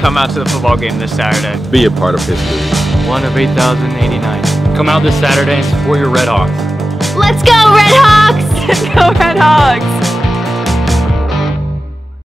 come out to the football game this Saturday. Be a part of history. One of 8,089. Come out this Saturday and support your Red Hawks.